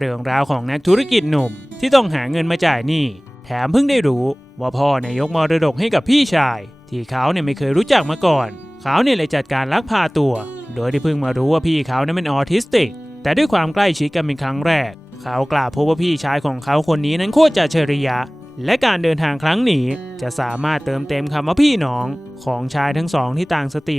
เรื่องราวของนักธุรกิจหนุ่มที่ต้องหาเงินมาจ่ายหนี้แถมเพิ่งได้รู้ว่าพ่อเนี่ยยกมรดกให้กับพี่ชาย ที่เขาเนี่ยไม่เคยรู้จักมาก่อน เขาเนี่ยเลยจัดการลักพาตัว โดยที่เพิ่งมารู้ว่าพี่เขาเนี่ยเป็นออทิสติก แต่ด้วยความใกล้ชิดกันเป็นครั้งแรก เขากล่าวพบว่าพี่ชายของเขาคนนี้นั้นโคตรจะเฉริยะ และการเดินทางครั้งนี้จะสามารถเติมเต็มคำว่าพี่น้อง ของชายทั้งสองที่ต่างสติ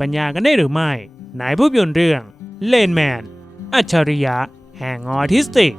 ปัญญากันได้หรือไม่ในภาพยนตร์เรื่องเลนแมนอัจฉริยะแห่งออทิสติก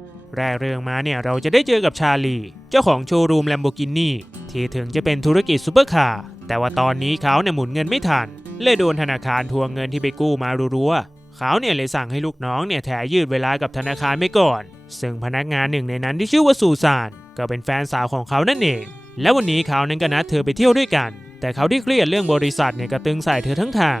แรกเรื่องมาเนี่ยเราจะได้เจอกับชาลี เจ้าของโชว์รูมแลมโบกินีที่ถึงจะเป็นธุรกิจซูเปอร์คาร์แต่ว่าตอนนี้เขาเนี่ยหมุนเงินไม่ทันเลยโดนธนาคารทวงเงินที่ไปกู้มารัวๆเขาเนี่ยเลยสั่งให้ลูกน้องเนี่ยแถยืดเวลากับธนาคารไปก่อน ซึ่งพนักงานหนึ่งในนั้นที่ชื่อว่าซูซานก็เป็นแฟนสาวของเขานั่นเอง และวันนี้เขานั้นก็นัดเธอไปเที่ยวด้วยกัน แต่เขาที่เครียดเรื่องบริษัทเนี่ยก็ตึงใส่เธอทั้งทาง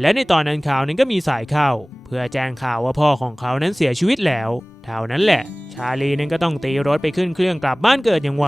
และในตอนนั้นเขานั้นก็มีสายเข้า เพื่อแจ้งข่าวว่าพ่อของเขานั้นเสียชีวิตแล้ว เท่านั้นแหละ ชาลีนั้นก็ต้องตีรถไปขึ้นเครื่องกลับบ้านเกิดอย่างไว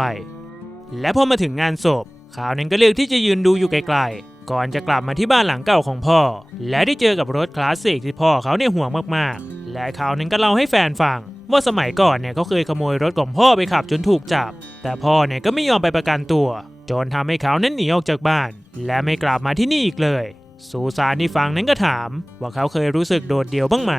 และพอมาถึงงานศพขาวนั้นก็เลือกที่จะยืนดูอยู่ไกลๆ ก่อนจะกลับมาที่บ้านหลังเก่าของพ่อ และได้เจอกับรถคลาสสิกที่พ่อเขาเนี่ยห่วงมากๆ และขาวนั้นก็เล่าให้แฟนฟังว่าสมัยก่อนเนี่ยเขาเคยขโมยรถของพ่อไปขับจนถูกจับ แต่พ่อเนี่ยก็ไม่ยอมไปประกันตัว จนทำให้เขานั้นหนีออกจากบ้าน และไม่กลับมาที่นี่อีกเลย ซูซานที่ฟังนั้นก็ถาม ว่าเขาเคยรู้สึกโดดเดี่ยวบ้างไหม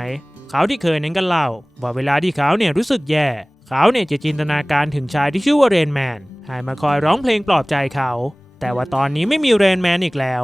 เขาที่เคยนั้นก็เล่า ว่าเวลาที่เขาเนี่ยรู้สึกแย่ เขาเนี่ยจะจินตนาการถึงชายที่ชื่อว่าเรนแมนให้มาคอยร้องเพลงปลอบใจเขา แต่ว่าตอนนี้ไม่มีเรนแมนอีกแล้ว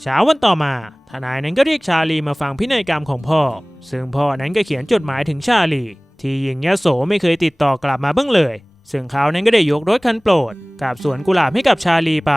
เช้าวันต่อมาทนายนั้นก็เรียกชาลีมาฟังพินัยกรรมของพ่อ ซึ่งพ่อนั้นก็เขียนจดหมายถึงชาลี ที่หญิงยโสไม่เคยติดต่อกลับมาบ้างเลย ซึ่งเขานั้นก็ได้ยกรถคันโปรดกับสวนกุหลาบให้กับชาลีไป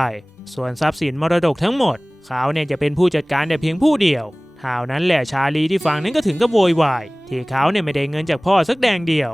ส่วนทรัพย์สินมรดกทั้งหมด เขาเนี่ยจะเป็นผู้จัดการแต่เพียงผู้เดียว เท่าวนั้นแหละชาลีที่ฟังนั้นก็ถึงกับโวยวายที่เขาเนี่ยไม่ได้เงินจากพ่อสักแดงเดียว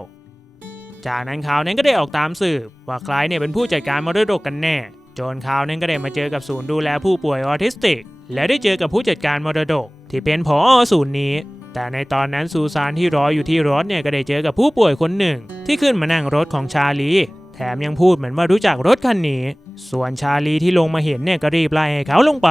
จากนั้นเขาวนั้นก็ได้ออกตามสืบ ว่าใครเนี่ยเป็นผู้จัดการมรดกกันแน่ จนเขาวนั้นก็ได้มาเจอกับศูนย์ดูแลผู้ป่วยออทิสติก และได้เจอกับผู้จัดการมรดก ที่เป็นผอศูนย์นี้ แต่ในตอนนั้นซูซานที่รออยู่ที่รถเนี่ยก็ได้เจอกับผู้ป่วยคนหนึ่ง ที่ขึ้นมานั่งรถของชาลีแถมยังพูดเหมือนว่ารู้จักรถคันนี้ ส่วนชาลีที่ลงมาเห็นเนี่ยก็รีบไล่ให้เขาลงไป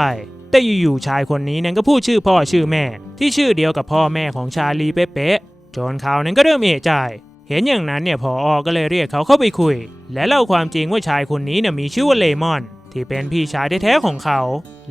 แต่อยู่ๆชายคนนี้นั้นก็พูดชื่อพ่อชื่อแม่ ที่ชื่อเดียวกับพ่อแม่ของชาลีเป๊ะๆจนเขานั้นก็เริ่มเอะใจ เห็นอย่างนั้นเนี่ยพออก็เลยเรียกเขาเข้าไปคุย และเล่าความจริงว่าชายคนนี้เนี่ยมีชื่อว่าเลมอน ที่เป็นพี่ชายแท้ๆของเขา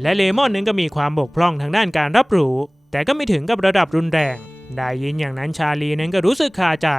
และเลมอนนั้นก็มีความบกพร่องทางด้านการรับรู้ แต่ก็ไม่ถึงกับระดับรุนแรงได้ยินอย่างนั้นชาลีนั้นก็รู้สึกคาใจ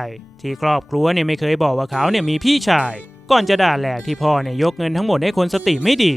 ที่ครอบครัวเนี่ยไม่เคยบอกว่าเขาเนี่ยมีพี่ชาย ก่อนจะด่าแหลกที่พ่อเนี่ยยกเงินทั้งหมดให้คนสติไม่ดี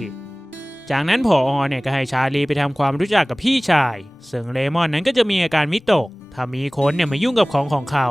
จากนั้นผออเนี่ยก็ให้ชาลีไปทำความรู้จักกับพี่ชาย ซึ่งเลมอนนั้นก็จะมีอาการมิตก ถ้ามีคนเนี่ยมายุ่งกับของของเขา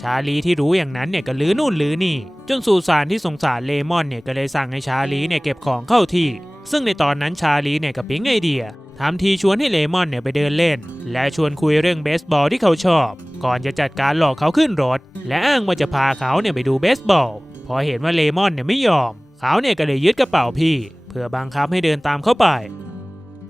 ชาลีที่รู้อย่างนั้นเนี่ยก็ลื้อนู่นลื้อนี่ จนซูซานที่สงสารเลมอนเนี่ยก็เลยสั่งให้ชาลีเนี่ยเก็บของเข้าที่ ซึ่งในตอนนั้นชาลีเนี่ยก็ปิ๊งไอเดียทำทีชวนให้เลมอนเนี่ยไปเดินเล่น และชวนคุยเรื่องเบสบอลที่เขาชอบ ก่อนจะจัดการหลอกเขาขึ้นรถ และอ้างว่าจะพาเขาเนี่ยไปดูเบสบอล พอเห็นว่าเลมอนเนี่ยไม่ยอม เขาเนี่ยก็เลยยึดกระเป๋าพี่ พื่อบังคับให้เดินตามเข้าไป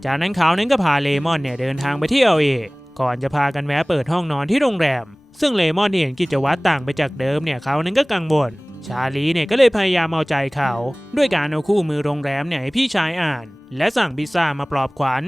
จากนั้นเขานั้นก็พาเลมอนเนี่ยเดินทางไปที่เอเอก่อนจะพากันแวะเปิดห้องนอนที่โรงแรม ซึ่งเลมอนที่เห็นกิจวัตรต่างไปจากเดิมเนี่ยเขานั้นก็กังวลชาลีเนี่ยก็เลยพยายามเอาใจเขา ด้วยการเอาคู่มือโรงแรมเนี่ยให้พี่ชายอ่าน และสั่งพิซซ่ามาปลอบขวัญ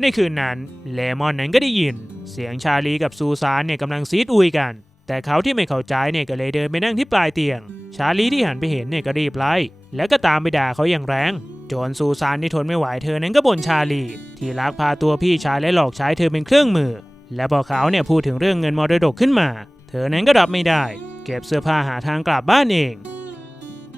ในคืนนั้นเลมอนนั้นก็ได้ยิน เสียงชาลีกับซูซานเนี่ยกำลังซีดอุยกัน แต่เขาที่ไม่เข้าใจเนี่ยก็เลยเดินไปนั่งที่ปลายเตียง ชาลีที่หันไปเห็นเนี่ยก็รีบไล่แล้วก็ตามไปด่าเขาอย่างแรง จนซูซานที่ทนไม่ไหวเธอนั้นก็บ่นชาลี ที่ลักพาตัวพี่ชายและหลอกใช้เธอเป็นเครื่องมือ และพอเขาเนี่ยพูดถึงเรื่องเงินมรดกขึ้นมา เธอนั้นก็รับไม่ได้ เก็บเสื้อผ้าหาทางกลับบ้านเอง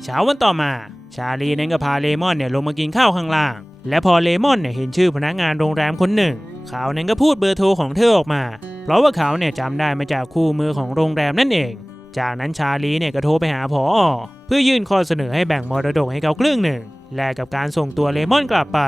เช้าวันต่อมา ชาลีนั้นก็พาเลมอนเนี่ยลงมากินข้าวข้างล่าง และพอเลมอนเนี่ยเห็นชื่อพนักงานโรงแรมคนหนึ่งเขานั้นก็พูดเบอร์โทรของเธอออกมา เพราะว่าเขาเนี่ยจำได้มาจากคู่มือของโรงแรมนั่นเอง จากนั้นชาลีเนี่ยก็โทรไปหาผออเพื่อยื่นข้อเสนอให้แบ่งมรดกให้เขาครึ่งหนึ่ง แลกกับการส่งตัวเลมอนกลับไป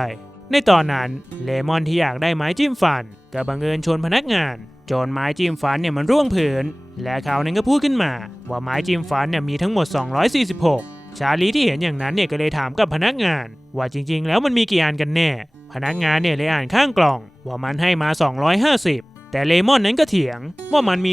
ในตอนนั้นเลมอนที่อยากได้ไม้จิ้มฟันก็บังเอิญชนพนักงาน จนไม้จิ้มฟันเนี่ยมันร่วงผืนและเขานั้นก็พูดขึ้นมา ว่าไม้จิ้มฟันเนี่ยมีทั้งหมด 246 ชาลีที่เห็นอย่างนั้นเนี่ยก็เลยถามกับพนักงาน ว่าจริง ๆ แล้วมันมีกี่อันกันแน่ พนักงานเนี่ยเลยอ่านข้างกล่อง ว่ามันให้มา 250 แต่เลมอนนั้นก็เถียงว่ามันมี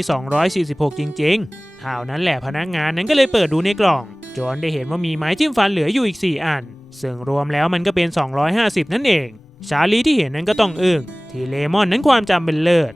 246 จริงๆท่านั้นแหละพนักงานนั้นก็เลยเปิดดูในกล่อง จนได้เห็นว่ามีไม้จิ้มฟันเหลืออยู่อีก 4 อัน ซึ่งรวมแล้วมันก็เป็น 250 นั่นเอง ชาลีที่เห็นนั้นก็ต้องอึ้งที่เลมอนนั้นความจำเป็นเลิศ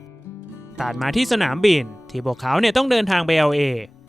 ตัดมาที่สนามบิน ที่พวกเขาเนี่ยต้องเดินทางไป LA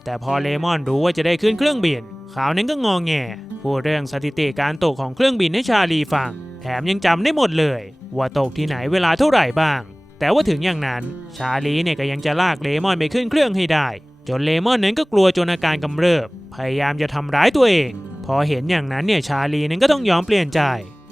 แต่พอเลมอนรู้ว่าจะได้ขึ้นเครื่องบิน เขานั้นก็งองแงพูดเรื่องสถิติการตกของเครื่องบินให้ชาลีฟัง แถมยังจำได้หมดเลย ว่าตกที่ไหนเวลาเท่าไหร่บ้าง แต่ว่าถึงอย่างนั้น ชาลีเนี่ยก็ยังจะลากเลมอนไปขึ้นเครื่องให้ได้ จนเลมอนนั้นก็กลัวจนอาการกำเริบ พยายามจะทำร้ายตัวเอง พอเห็นอย่างนั้นเนี่ยชาลีนั้นก็ต้องยอมเปลี่ยนใจ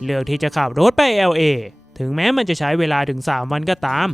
เลือกที่จะขับรถไป LA ถึงแม้มันจะใช้เวลาถึง 3 วันก็ตาม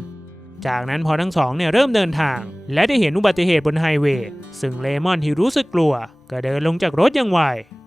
จากนั้นพอทั้งสองเนี่ยเริ่มเดินทาง และได้เห็นอุบัติเหตุบนไฮเวย์ซึ่งเลมอนที่รู้สึกกลัว ก็เดินลงจากรถอย่างไว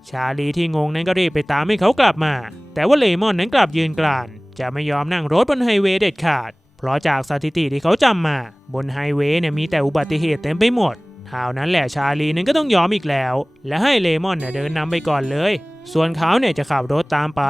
ชาลีที่งงนั้นก็รีบไปตามให้เขากลับมา แต่ว่าเลมอนนั้นกลับยืนกราน จะไม่ยอมนั่งรถบนไฮเวย์เด็ดขาด เพราะจากสถิติที่เขาจำมา บนไฮเวย์เนี่ยมีแต่อุบัติเหตุเต็มไปหมดเท่านั้นแหละชาลีนั้นก็ต้องยอมอีกแล้ว และให้เลมอนเนี่ยเดินนำไปก่อนเลย ส่วนเขาเนี่ยจะขับรถตามไป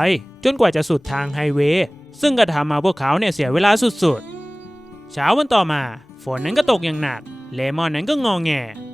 จนกว่าจะสุดทางไฮเวย์ซึ่งก็ทำมาพวกเขาเนี่ยเสียเวลาสุดๆ เช้าวันต่อมา ฝนนั้นก็ตกอย่างหนัก เลมอนนั้นก็งองแง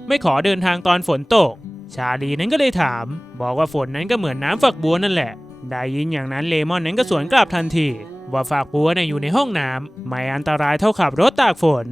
ไม่ขอเดินทางตอนฝนตก ชาลีนั้นก็เลยถาม บอกว่าฝนนั้นก็เหมือนน้ำฝักบัวนั่นแหละ ได้ยินอย่างนั้นเลมอนนั้นก็สวนกลับทันที ว่าฝักบัวเนี่ยอยู่ในห้องน้ำไม่อันตรายเท่าขับรถตากฝน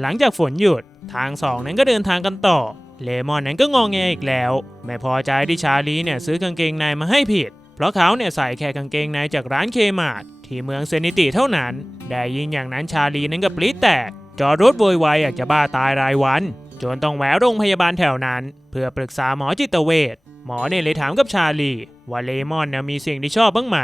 หลังจากฝนหยุดทางสองนั้นก็เดินทางกันต่อ เลมอนนั้นก็งองแงอีกแล้ว ไม่พอใจที่ชาลีเนี่ยซื้อกางเกงในมาให้ผิด เพราะเขาเนี่ยใส่แค่กางเกงในจากร้านเคมาร์ทที่เมืองเซนิติเท่านั้น ได้ยินอย่างนั้นชาลีนั้นก็ปรี๊ดแตก จอดรถโวยวายอยากจะบ้าตายรายวัน จนต้องแวะโรงพยาบาลแถวนั้น เพื่อปรึกษาหมอจิตเวชหมอเนี่ยเลยถามกับชาลี ว่าเลมอนเนี่ยมีสิ่งที่ชอบบ้างไหม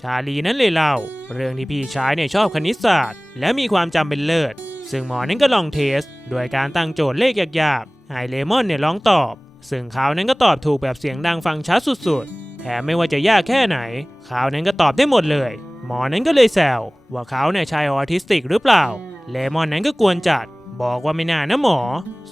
ชาลีนั้นเลยเล่า เรื่องที่พี่ชายเนี่ยชอบคณิตศาสตร์ และมีความจำเป็นเลิศ ซึ่งหมอนั้นก็ลองเทสโดยการตั้งโจทย์เลขยากๆให้เลมอนเนี่ยลองตอบ ซึ่งเขานั้นก็ตอบถูกแบบเสียงดังฟังชัดสุดๆ แถมไม่ว่าจะยากแค่ไหน เขานั้นก็ตอบได้หมดเลย หมอนั้นก็เลยแซวว่าเขาเนี่ยชายออทิสติกหรือเปล่า เลมอนนั้นก็กวนจัด บอกว่าไม่น่านะหมอ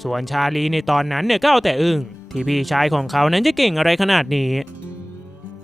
ส่วนชาลีในตอนนั้นเนี่ยก็เอาแต่อึ้งที่พี่ชายของเขานั้นจะเก่งอะไรขนาดนี้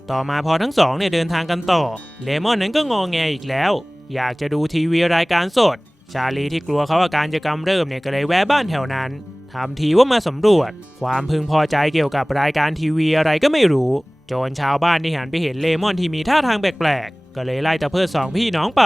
ต่อมาพอทั้งสองเนี่ยเดินทางกันต่อ เลมอนนั้นก็งอแงอีกแล้ว อยากจะดูทีวีรายการสด ชาลีที่กลัวเขาอาการจะกำเริบเนี่ยก็เลยแวะบ้านแถวนั้นทำทีว่ามาสำรวจ ความพึงพอใจเกี่ยวกับรายการทีวีอะไรก็ไม่รู้ โจนชาวบ้านที่หันไปเห็นเลมอนที่มีท่าทางแปลกๆ ก็เลยไล่ตะเพิดสองพี่น้องไป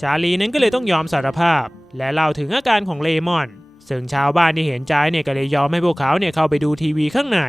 ชาลีนั้นก็เลยต้องยอมสารภาพ และเล่าถึงอาการของเลมอน ซึ่งชาวบ้านที่เห็นใจเนี่ยก็เลยยอมให้พวกเขาเนี่ยเข้าไปดูทีวีข้างใน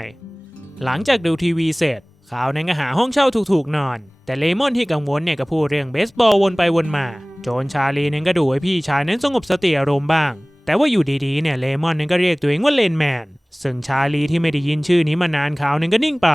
หลังจากดูทีวีเสร็จ เขานั้นก็หาห้องเช่าถูกๆนอน แต่เลมอนที่กังวลเนี่ยก็พูดเรื่องเบสบอลวนไปวนมา โจนชาลีนั้นก็ดูให้พี่ชายนั้นสงบสติอารมณ์บ้าง แต่ว่าอยู่ดีๆเนี่ยเลมอนนั้นก็เรียกตัวเองว่าเลนแมน ซึ่งชาลีที่ไม่ได้ยินชื่อนี้มานานเขานั้นก็นิ่งไป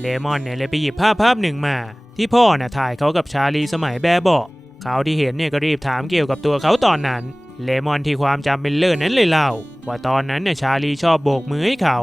เลมอนเนี่ยเลยไปหยิบภาพภาพหนึ่งมา ที่พ่อน่ะถ่ายเขากับชาลีสมัยแบบเบาะเขาที่เห็นเนี่ยก็รีบถามเกี่ยวกับตัวเขาตอนนั้นเลมอนที่ความจำเป็นเลิศนั้นเลยเล่า ว่าตอนนั้นเนี่ยชาลีชอบโบกมือให้เขา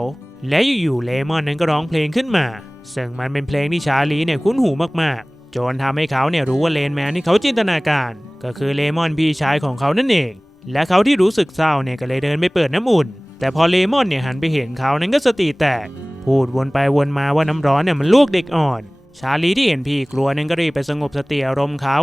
และอยู่ๆเลมอนนั้นก็ร้องเพลงขึ้นมา ซึ่งมันเป็นเพลงที่ชาลีเนี่ยคุ้นหูมากๆ จนทำให้เขาเนี่ยรู้ว่าเลนแมนที่เขาจินตนาการ ก็คือเลมอนพี่ชายของเขานั่นเอง และเขาที่รู้สึกเศร้าเนี่ยก็เลยเดินไปเปิดน้ำอุ่น แต่พอเลมอนเนี่ยหันไปเห็นเขานั้นก็สติแตก พูดวนไปวนมาว่าน้ำร้อนเนี่ยมันลวกเด็กอ่อน ชาลีที่เห็นพี่กลัวนั้นก็รีบไปสงบสติอารมณ์เขา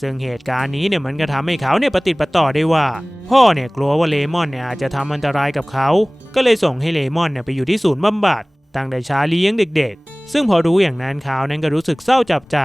ซึ่งเหตุการณ์นี้เนี่ยมันก็ทำให้เขาเนี่ยปฏิดประต่อได้ว่า พ่อเนี่ยกลัวว่าเลมอนเนี่ยอาจจะทำอันตรายกับเขา ก็เลยส่งให้เลมอนเนี่ยไปอยู่ที่ศูนย์บำบัดตั้งแต่ชาลียังเด็ก ซึ่งพอรู้อย่างนั้นเขานั้นก็รู้สึกเศร้าจับใจ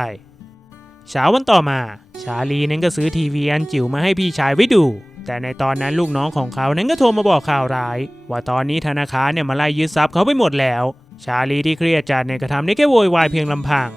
เช้าวันต่อมา ชาลีนั้นก็ซื้อทีวีอันจิ๋วมาให้พี่ชายไว้ดู แต่ในตอนนั้นลูกน้องของเขานั้นก็โทรมาบอกข่าวร้าย ว่าตอนนี้ธนาคารเนี่ยมาไล่ยึดทรัพย์เขาไปหมดแล้ว ชาลีที่เครียดจัดเนี่ยก็ทำได้แค่โวยวายเพียงลำพัง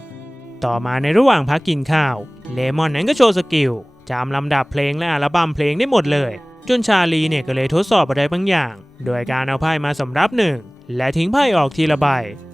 ต่อมาในระหว่างพักกินข้าว เลมอนนั้นก็โชว์สกิลจำลำดับเพลงและอัลบั้มเพลงได้หมดเลย จนชาลีเนี่ยก็เลยทดสอบอะไรบางอย่าง โดยการเอาไพ่มาสำรับหนึ่ง และทิ้งไพ่ออกทีละใบ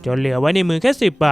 จนเหลือไว้ในมือแค่สิบใบ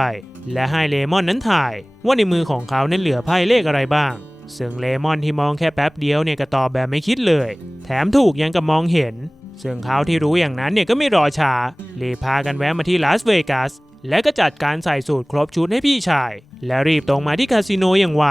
และให้เลมอนนั้นถ่าย ว่าในมือของเขานั้นเหลือไพ่เลขอะไรบ้าง ซึ่งเลมอนที่มองแค่แป๊บเดียวเนี่ยก็ตอบแบบไม่คิดเลย แถมถูกยังกับมองเห็น ซึ่งเขาที่รู้อย่างนั้นเนี่ยก็ไม่รอช้ารีบพากันแวะมาที่ลาสเวกัสและก็จัดการใส่สูตรครบชุดให้พี่ชาย และรีบตรงมาที่คาสิโนอย่างไว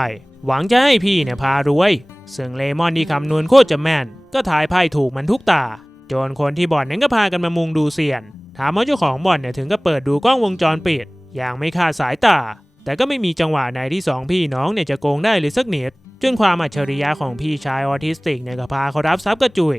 หวังจะให้พี่เนี่ยพารวย ซึ่งเลมอนที่คำนวณโคตรจะแม่น ก็ทายไพ่ถูกมันทุกตา จนคนที่บ่อนนั้นก็พากันมามุงดูเซียน ถามว่าเจ้าของบ่อนเนี่ยถึงก็เปิดดูกล้องวงจรปิด อย่างไม่คาดสายตา แต่ก็ไม่มีจังหวะไหนที่สองพี่น้องเนี่ยจะโกงได้เลยสักนิดจนความอัจฉริยะของพี่ชายออทิสติกเนี่ยก็พาเขารับทรัพย์กระจุย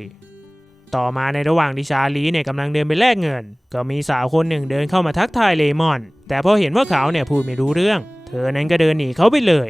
ต่อมาในระหว่างที่ชาลีเนี่ยกำลังเดินไปแลกเงิน ก็มีสาวคนหนึ่งเดินเข้ามาทักทายเลมอน แต่พอเห็นว่าเขาเนี่ยพูดไม่รู้เรื่อง เธอนั้นก็เดินหนีเขาไปเลย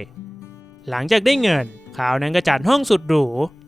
หลังจากได้เงินเขานั้นก็จัดห้องสุดหรู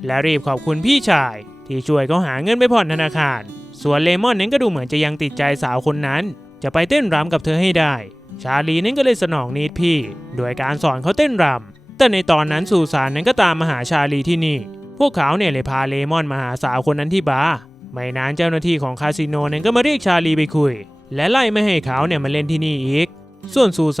และรีบขอบคุณพี่ชาย ที่ช่วยเขาหาเงินไปผ่อนธนาคาร ส่วนเลมอนนั้นก็ดูเหมือนจะยังติดใจสาวคนนั้น จะไปเต้นรำกับเธอให้ได้ ชาลีนั้นก็เลยสนองนิดพี่ โดยการสอนเขาเต้นรำแต่ในตอนนั้นสุสานนั้นก็ตามมาหาชาลีที่นี่ พวกเขาเนี่ยเลยพาเลมอนมาหาสาวคนนั้นที่บาร์ไม่นานเจ้าหน้าที่ของคาสิโนนั้นก็มาเรียกชาลีไปคุย และไล่ไม่ให้เขาเนี่ยมาเล่นที่นี่อีก ส่วนซูซ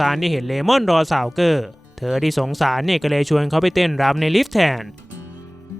านที่เห็นเลมอนรอสาวเกอร์ เธอที่สงสารเนี่ยก็เลยชวนเขาไปเต้นรำในลิฟต์แทน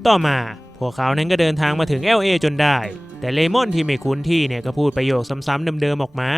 ต่อมา พวกเขานั้นก็เดินทางมาถึง LA จนได้ แต่เลมอนที่ไม่คุ้นที่เนี่ยก็พูดประโยคซ้ำๆเดิมๆออกมา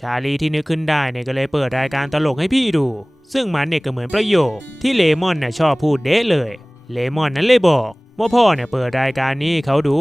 ชาลีที่นึกขึ้นได้เนี่ยก็เลยเปิดรายการตลกให้พี่ดู ซึ่งมันเนี่ยก็เหมือนประโยค ที่เลมอนน่ะชอบพูดเดะเลย เลมอนนั้นเลยบอก ว่าพ่อเนี่ยเปิดรายการนี้เขาดู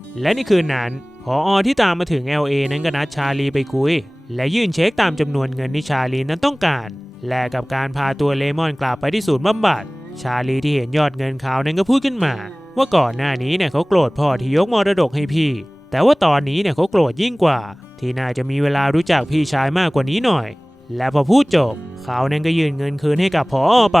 และในคืนนั้นพออที่ตามมาถึง LA นั้นก็นัดชาลีไปคุย และยื่นเช็คตามจำนวนเงินที่ชาลีนั้นต้องการ แลกกับการพาตัวเลมอนกลับไปที่ศูนย์บำบัดชาลีที่เห็นยอดเงินเขานั้นก็พูดขึ้นมา ว่าก่อนหน้านี้เนี่ยเขาโกรธพ่อที่ยกมรดกให้พี่ แต่ว่าตอนนี้เนี่ยเขาโกรธยิ่งกว่า ที่น่าจะมีเวลารู้จักพี่ชายมากกว่านี้หน่อย และพอพูดจบ เขานั้นก็ยื่นเงินคืนให้กับพออไป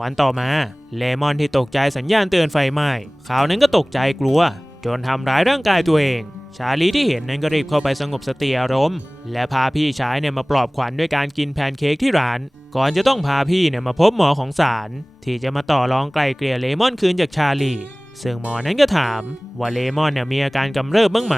วันต่อมาเลมอนที่ตกใจสัญญาณเตือนไฟไหม้เขานั้นก็ตกใจกลัว จนทำร้ายร่างกายตัวเอง ชาลีที่เห็นนั้นก็รีบเข้าไปสงบสติอารมณ์ และพาพี่ชายเนี่ยมาปลอบขวัญด้วยการกินแพนเค้กที่ร้าน ก่อนจะต้องพาพี่เนี่ยมาพบหมอของศาลที่จะมาต่อรองไกลเกลี่ยเลมอนคืนจากชาลี ซึ่งหมอนั้นก็ถามว่าเลมอนเนี่ยมีอาการกำเริบบ้างไหม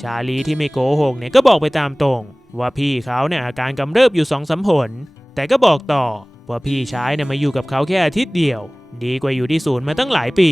ชาลีที่ไม่โกหกเนี่ยก็บอกไปตามตรง ว่าพี่เขาเนี่ยอาการกำเริบอยู่สองสามผล แต่ก็บอกต่อว่าพี่ชายเนี่ยมาอยู่กับเขาแค่อาทิตย์เดียว ดีกว่าอยู่ที่ศูนย์มาตั้งหลายปี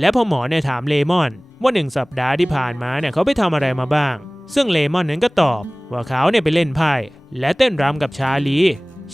และพอหมอเนี่ยถามเลมอนว่าหนึ่งสัปดาห์ที่ผ่านมาเนี่ยเขาไปทำอะไรมาบ้าง ซึ่งเลมอนนั้นก็ตอบ ว่าเขาเนี่ยไปเล่นไพ่และเต้นรำกับชาลี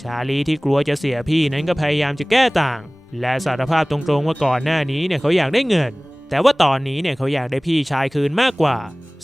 ชาลีที่กลัวจะเสียพี่นั้นก็พยายามจะแก้ต่าง และสารภาพตรงๆว่าก่อนหน้านี้เนี่ยเขาอยากได้เงิน แต่ว่าตอนนี้เนี่ยเขาอยากได้พี่ชายคืนมากกว่า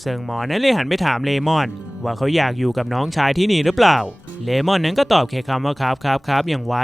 ซึ่งหมอนั้นเลยหันไปถามเลมอน ว่าเขาอยากอยู่กับน้องชายที่นี่หรือเปล่า เลมอนนั้นก็ตอบแค่คำว่าครับครับครับอย่างไว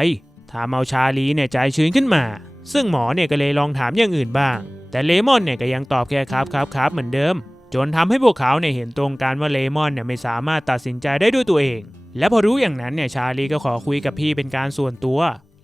ถามเอาชาลีเนี่ยใจชื้นขึ้นมา ซึ่งหมอเนี่ยก็เลยลองถามอย่างอื่นบ้าง แต่เลมอนเนี่ยก็ยังตอบแค่ครับครับครับเหมือนเดิม จนทำให้พวกเขาเนี่ยเห็นตรงกันว่าเลมอนเนี่ยไม่สามารถตัดสินใจได้ด้วยตัวเอง และพอรู้อย่างนั้นเนี่ยชาลีก็ขอคุยกับพี่เป็นการส่วนตัว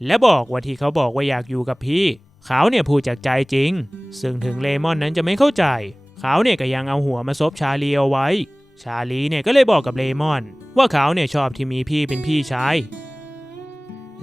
และบอกว่าที่เขาบอกว่าอยากอยู่กับพี่ เขาเนี่ยพูดจากใจจริง ซึ่งถึงเลมอนนั้นจะไม่เข้าใจ เขาเนี่ยก็ยังเอาหัวมาซบชาลีเอาไว้ ชาลีเนี่ยก็เลยบอกกับเลมอน ว่าเขาเนี่ยชอบที่มีพี่เป็นพี่ชาย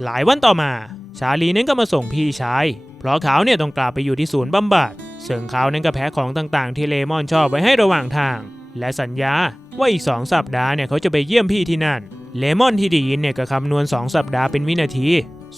หลายวันต่อมา ชาลีนั้นก็มาส่งพี่ชาย เพราะเขาเนี่ยต้องกลับไปอยู่ที่ศูนย์บำบัดซึ่งเขานั้นก็แพ็คของต่างๆ ที่เลมอนชอบไว้ให้ระหว่างทาง และสัญญาว่าอีก2สัปดาห์เนี่ยเขาจะไปเยี่ยมพี่ที่นั่น เลมอนที่ได้ยินเนี่ยก็คำนวณ2สัปดาห์เป็นวินาที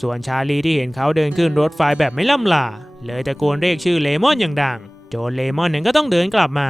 ส่วนชาลีที่เห็นเขาเดินขึ้นรถไฟแบบไม่ล่ำลา เลยตะโกนเรียกชื่อเลมอนอย่างดัง โจนเลมอนนั้นก็ต้องเดินกลับมา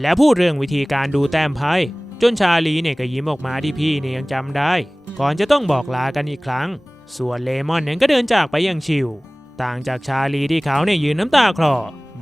และพูดเรื่องวิธีการดูแต้มไพ่จนชาลีเนี่ยก็ยิ้มออกมาที่พี่เนี่ยยังจำได้ ก่อนจะต้องบอกลากันอีกครั้ง ส่วนเลมอนนั้นก็เดินจากไปอย่างชิว ต่างจากชาลีที่เขาเนี่ยยืนน้ำตาคลอ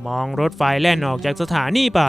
มองรถไฟแล่นออกจากสถานีไป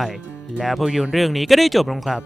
แล้วภาพยนตร์เรื่องนี้ก็ได้จบลงครับ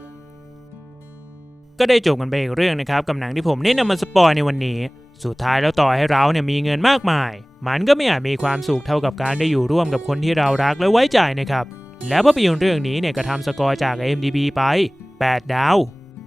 ก็ได้จบกันไปอีกเรื่องนะครับกับหนังที่ผมได้นำมาสปอยในวันนี้ สุดท้ายแล้วต่อให้เราเนี่ยมีเงินมากมาย มันก็ไม่อาจมีความสุขเท่ากับการได้อยู่ร่วมกับคนที่เรารักและไว้ใจนะครับ แล้วภาพยนตร์เรื่องนี้เนี่ยก็ทำสกอร์จาก IMDb ไป 8 ดาว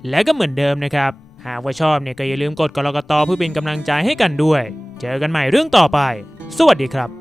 และก็เหมือนเดิมนะครับ หากว่าชอบเนี่ยก็อย่าลืมกดกรกตเพื่อเป็นกำลังใจให้กันด้วย เจอกันใหม่เรื่องต่อไป สวัสดีครับ